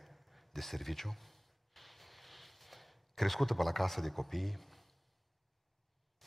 de serviciu, crescută pe la casă de copii,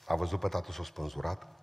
a văzut pe tatăl s-o spânzurat,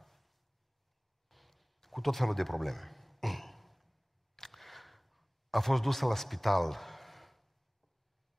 cu tot felul de probleme. A fost dusă la spital.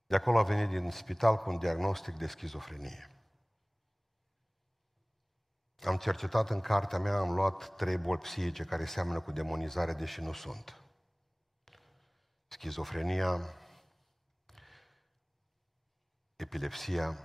De acolo a venit din spital cu un diagnostic de schizofrenie. Am cercetat în cartea mea, am luat trei boli psihice care seamănă cu demonizare, deși nu sunt. Schizofrenia, epilepsia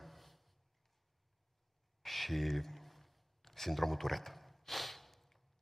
și sindromul Tourette.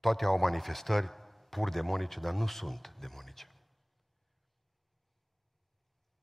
Toate au manifestări pur demonice, dar nu sunt demonice.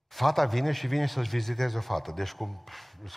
Fata vine și vine să-și viziteze o fată, deci cu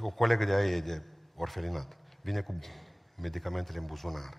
o colegă de aia de orfelinat. Vine cu medicamentele în buzunar.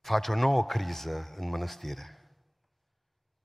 Face o nouă criză în mănăstire.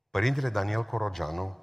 Părintele Daniel Corogianu,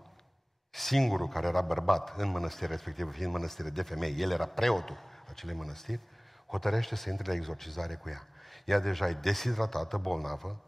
singurul care era bărbat în mănăstire, respectiv fiind mănăstire de femei, el era preotul acelei mănăstiri, hotărăște să intre la exorcizare cu ea. Ea deja e deshidratată, bolnavă,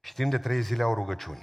și timp de trei zile au rugăciuni.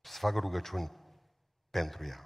Să facă rugăciuni pentru ea.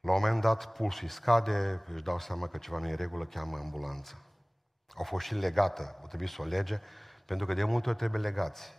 La un moment dat, pulsul îi scade, își dau seama că ceva nu e în regulă, cheamă ambulanță. Au fost și legată, o trebuie să o lege, pentru că de multe ori trebuie legați.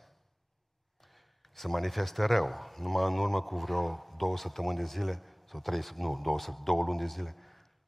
Se manifestă rău. Numai în urmă cu vreo două săptămâni de zile, sau trei, nu, două, două luni de zile,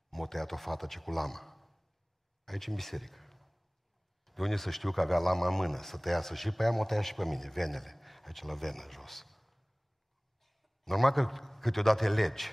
m-a tăiat o fată ce cu lama. Aici în biserică. De unde să știu că avea lama în mână, să tăiasă și pe ea, m-o tăia și pe mine, venele. Aici la venă jos. Normal că câteodată e legi,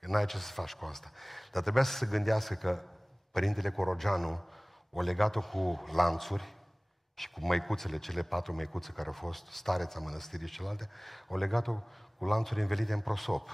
că n-ai ce să faci cu asta. Dar trebuia să se gândească că Părintele Corogianu o legat-o cu lanțuri și cu măicuțele, cele patru măicuțe care au fost stareța mănăstirii și celelalte, au legat-o cu lanțuri învelite în prosop.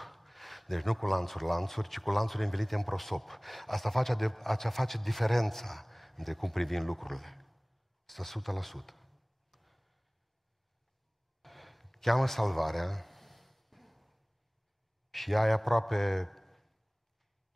Deci nu cu lanțuri, lanțuri, ci cu lanțuri învelite în prosop. Asta face, de, asta face diferența între cum privim lucrurile. Asta 100%. Cheamă salvarea și ea e aproape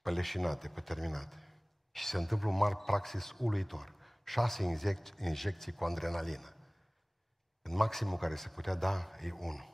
peleșinate, pe terminate. Și se întâmplă un mare praxis uluitor. Șase injecții, injecții cu adrenalină. În maximul care se putea da e unul.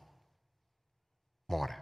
Moare.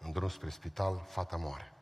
În drum spre spital, fata moare.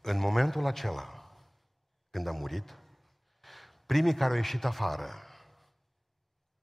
În momentul acela, când a murit, primii care au ieșit afară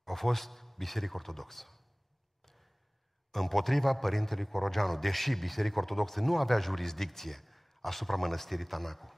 au fost Biserica Ortodoxă împotriva părintelui Corogeanu, deși Biserica Ortodoxă nu avea jurisdicție asupra mănăstirii Tanacu.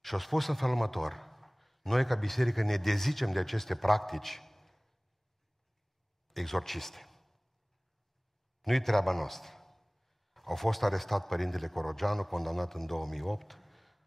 Și au spus în felul următor, noi ca biserică ne dezicem de aceste practici exorciste. Nu-i treaba noastră. Au fost arestat părintele Corogeanu, condamnat în 2008,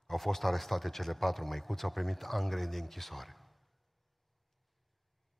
au fost arestate cele patru măicuțe, au primit angre de închisoare.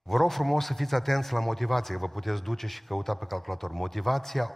Vă rog frumos să fiți atenți la motivație, că vă puteți duce și căuta pe calculator. Motivația,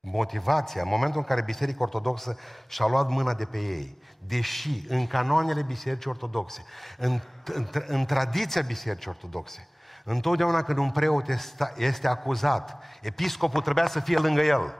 motivația, în momentul în care Biserica Ortodoxă și-a luat mâna de pe ei, deși în canoanele Bisericii Ortodoxe, în, în, în tradiția Bisericii Ortodoxe, întotdeauna când un preot este, este acuzat, episcopul trebuia să fie lângă el.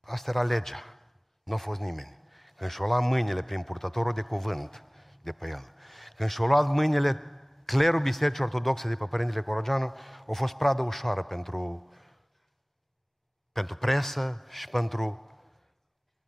Asta era legea. Nu a fost nimeni. Când și-o lua mâinile prin purtătorul de cuvânt de pe el, când și-au luat mâinile clerul Bisericii Ortodoxe de pe Părintele Corogeanu, a fost pradă ușoară pentru, pentru presă și pentru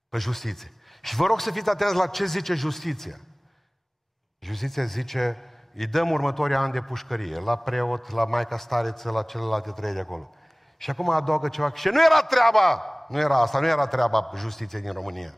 pe justiție. Și vă rog să fiți atenți la ce zice justiția. Justiția zice, îi dăm următorii ani de pușcărie, la preot, la Maica Stareță, la celelalte trei de acolo. Și acum adaugă ceva, și nu era treaba, nu era asta, nu era treaba justiției din România.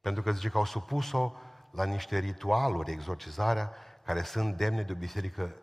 Pentru că zice că au supus-o la niște ritualuri, exorcizarea, care sunt demne de o biserică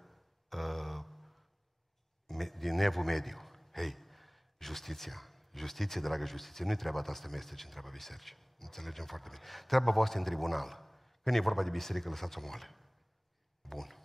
uh, din Evul Mediu. Hei, justiția. Justiție, dragă justiție, nu-i treaba ta să te ci întreabă biserici. Înțelegem foarte bine. Treaba voastră în tribunal. Când e vorba de biserică, lăsați-o moale. Bun.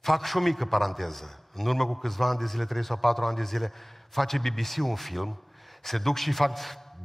Fac și o mică paranteză. În urmă cu câțiva ani de zile, trei sau patru ani de zile, face BBC un film, se duc și fac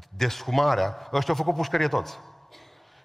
descumarea. Ăștia au făcut pușcărie toți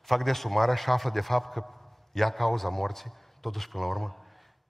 fac desumarea și află de fapt că ea cauza morții, totuși până la urmă,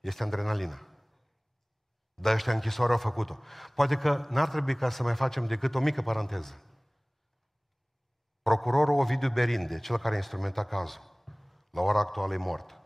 este adrenalina. Dar ăștia închisoare au făcut-o. Poate că n-ar trebui ca să mai facem decât o mică paranteză. Procurorul Ovidiu Berinde, cel care a instrumentat cazul, la ora actuală e mort.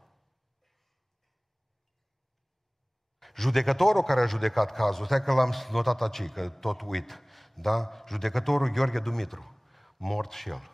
Judecătorul care a judecat cazul, stai că l-am notat aici, că tot uit, da? Judecătorul Gheorghe Dumitru, mort și el,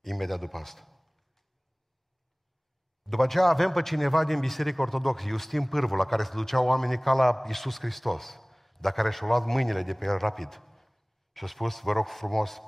imediat după asta. După aceea avem pe cineva din Biserica Ortodoxă, Justin Pârvu, la care se duceau oamenii ca la Isus Hristos, dar care și-au luat mâinile de pe el rapid. Și a spus, vă rog frumos,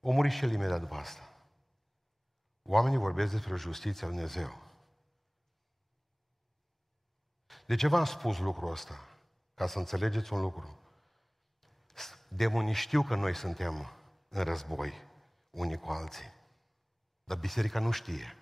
o muri și el imediat după asta. Oamenii vorbesc despre justiția Lui Dumnezeu. De ce v-am spus lucrul ăsta? Ca să înțelegeți un lucru. Demonii știu că noi suntem în război unii cu alții. Dar biserica nu știe.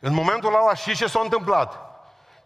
În momentul ăla și ce s-a întâmplat?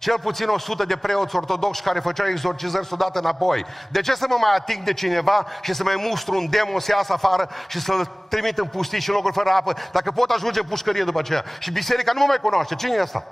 Cel puțin 100 de preoți ortodoxi care făceau exorcizări s-o dată înapoi. De ce să mă mai ating de cineva și să mai mustru un demon să iasă afară și să-l trimit în pustii și în locuri fără apă, dacă pot ajunge în pușcărie după aceea? Și biserica nu mă mai cunoaște. Cine e asta?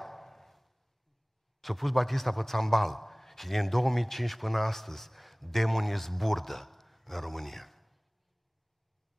S-a pus Batista pe țambal și din 2005 până astăzi demonii zburdă în România.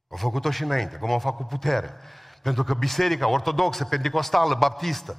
Au făcut-o și înainte, cum au făcut cu putere. Pentru că biserica ortodoxă, pentecostală, baptistă,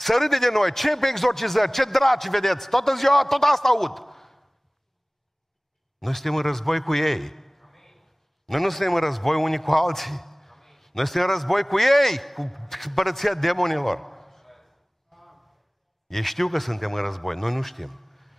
să râde de noi. Ce pe exorcizări? Ce draci vedeți? Toată ziua, tot asta aud. Noi suntem în război cu ei. Noi nu suntem în război unii cu alții. Noi suntem în război cu ei, cu părăția demonilor. Ei știu că suntem în război, noi nu știm.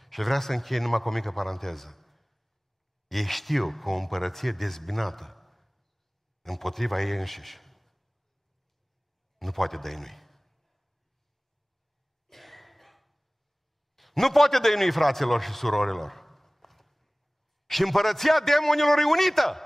Și vreau să închei numai cu o mică paranteză. Ei știu că o împărăție dezbinată împotriva ei înșiși nu poate dăinui. Nu poate dăinui fraților și surorilor. Și împărăția demonilor e unită.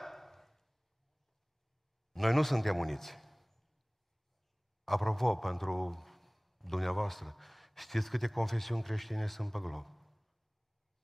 Noi nu suntem uniți. Apropo, pentru dumneavoastră, știți câte confesiuni creștine sunt pe glob?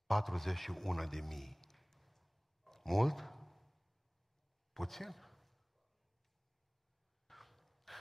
41 de mii. Mult? Puțin?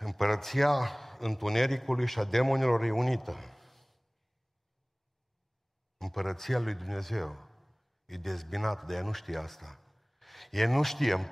Împărăția întunericului și a demonilor e unită. Împărăția lui Dumnezeu e dezbinată, de ea nu știe asta. Ea nu știe,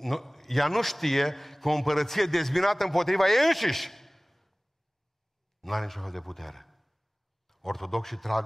nu, ea nu știe că o împărăție dezbinată împotriva ei înșiși nu are niciun fel de putere. Ortodoxii trag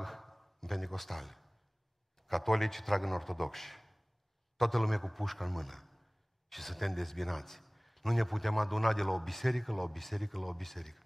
în pentecostale. Catolicii trag în ortodoxi. Toată lumea cu pușca în mână. Și suntem dezbinați. Nu ne putem aduna de la o biserică la o biserică la o biserică.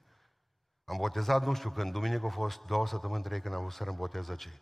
Am botezat, nu știu, când duminică a fost două săptămâni, trei, când am vrut să îmboteză cei.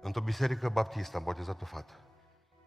Într-o biserică baptistă am botezat o fată.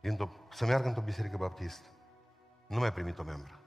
Dintr-o, să meargă într-o biserică baptistă. Nu mai primit o membră.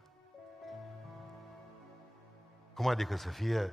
Cum adică să fie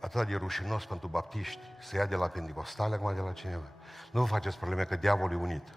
atât de rușinos pentru baptiști, să ia de la pentecostale, acum de la cineva? Nu vă faceți probleme că diavolul e unit.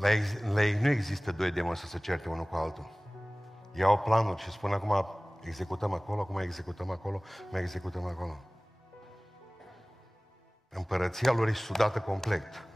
La, ex- la ei nu există doi demoni să se certe unul cu altul. Iau planul și spun acum executăm acolo, acum executăm acolo, mai executăm acolo. Împărăția lor e sudată complet.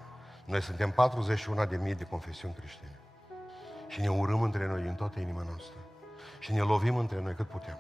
Noi suntem 41 de mii de confesiuni creștine. Și ne urâm între noi din toată inima noastră. Și ne lovim între noi cât putem.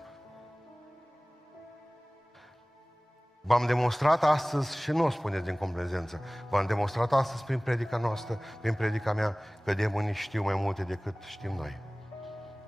V-am demonstrat astăzi, și nu o spuneți din complezență, v-am demonstrat astăzi prin predica noastră, prin predica mea, că demonii știu mai multe decât știm noi.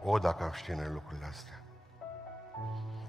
O, dacă am ști noi lucrurile astea.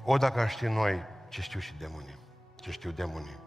O, dacă am ști noi ce știu și demonii. Ce știu demonii.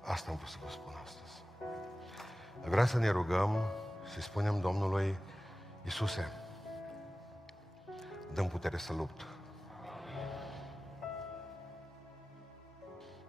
Asta am vrut să vă spun astăzi. Vreau să ne rugăm, să spunem Domnului Iisuse, dăm putere să lupt.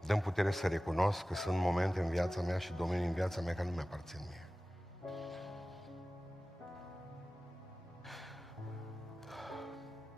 Dăm putere să recunosc că sunt momente în viața mea și domenii în viața mea care nu mi-aparțin mie.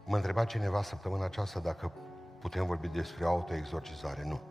Mă întreba cineva săptămâna aceasta dacă putem vorbi despre autoexorcizare. Nu.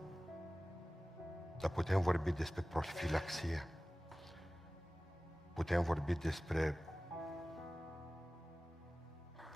Dar putem vorbi despre profilaxie. Putem vorbi despre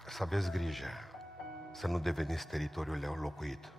să aveți grijă să nu deveniți teritoriul locuit.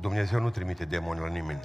Dumnezeu nu trimite demoni la nimeni.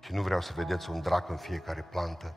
Și nu vreau să vedeți un drac în fiecare plantă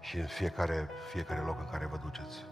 și în fiecare, fiecare loc în care vă duceți.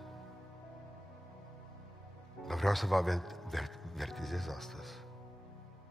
Dar vreau să vă avertizez astăzi.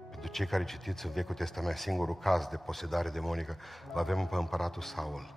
Pentru cei care citiți în Vechiul Testament, singurul caz de posedare demonică, îl avem pe împăratul Saul.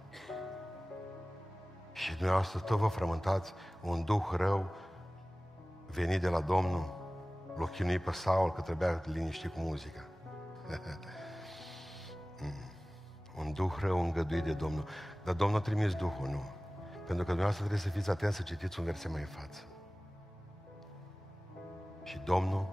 Și dumneavoastră tot vă frământați un duh rău venit de la Domnul, l pe Saul că trebuia liniștit cu muzica. Mm. Un duh rău îngăduit de Domnul. Dar Domnul a trimis Duhul, nu. Pentru că dumneavoastră trebuie să fiți atenți să citiți un verset mai în față. Și Domnul,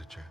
zice,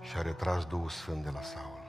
și-a retras Duhul Sfânt de la Saul.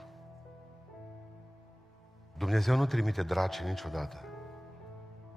Dumnezeu nu trimite draci niciodată.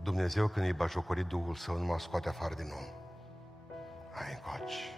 Dumnezeu când îi bajocorit Duhul Său, nu mă scoate afară din om. Ai încoci.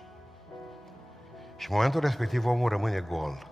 Și în momentul respectiv omul rămâne gol.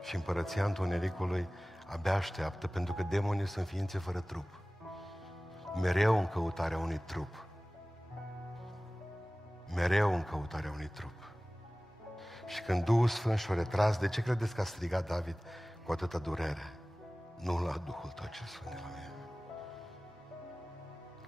Și împărăția întunericului abia așteaptă, pentru că demonii sunt ființe fără trup. Mereu în căutarea unui trup. Mereu în căutarea unui trup. Și când Duhul Sfânt și-o retras, de ce credeți că a strigat David cu atâta durere? Nu la Duhul tău ce Sfânt de la mine.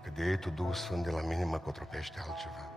Că de ei tu Duhul Sfânt de la mine mă cotropește altceva.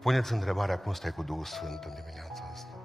Puneți întrebarea cum stai cu Duhul Sfânt în dimineața asta.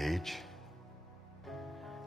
E aici?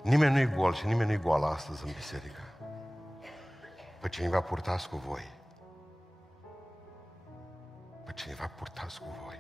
Nimeni nu-i gol și nimeni nu-i goală astăzi în biserică. Pe cineva purtați cu voi. Pe cineva purtați cu voi.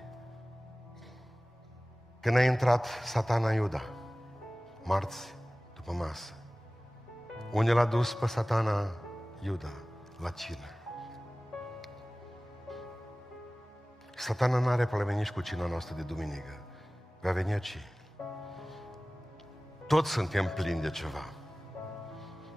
Când a intrat satana Iuda, marți, după masă, unde l-a dus pe satana Iuda la cină. Satana nu are probleme nici cu cina noastră de duminică. Va veni aici. Toți suntem plini de ceva.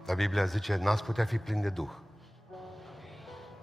Dar Biblia zice, n-ați putea fi plini de Duh.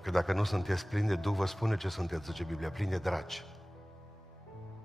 Că dacă nu sunteți plini de Duh, vă spune ce sunteți, zice Biblia, plini de dragi.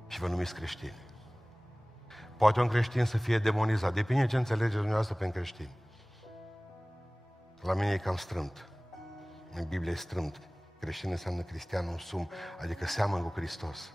Și vă numiți creștini. Poate un creștin să fie demonizat. Depinde ce înțelegeți dumneavoastră pe creștin. La mine e cam strâmt. În Biblie e strâmt. Creștin înseamnă cristian, un sum, adică seamăn cu Hristos.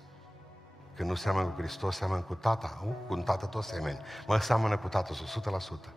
Când nu seamănă cu Hristos, seamănă cu tata. Uh, cu un tată tot semeni. Mă seamănă cu tata, 100%.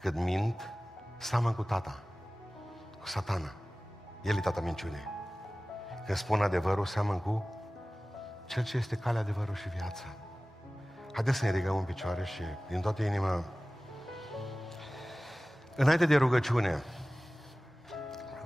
Când mint, seamănă cu tata. Cu satana. El e tata minciunii. Când spun adevărul, seamănă cu cel ce este calea, adevărul și viața. Haideți să ne ridicăm în picioare și din toată inima Înainte de rugăciune,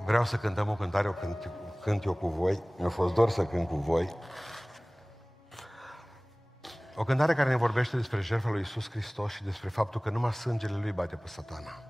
vreau să cântăm o cântare, o cânt, cânt eu cu voi. Mi-a fost dor să cânt cu voi. O cântare care ne vorbește despre jertfa lui Isus Hristos și despre faptul că numai sângele lui bate pe satana.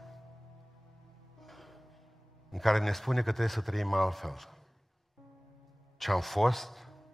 În care ne spune că trebuie să trăim altfel. Ce am fost,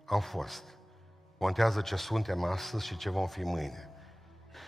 am fost. Contează ce suntem astăzi și ce vom fi mâine.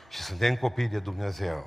Și suntem copii de Dumnezeu.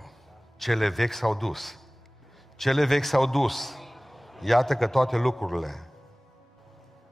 Cele vechi s-au dus. Cele vechi s-au dus. Iată că toate lucrurile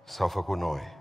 s-au făcut noi.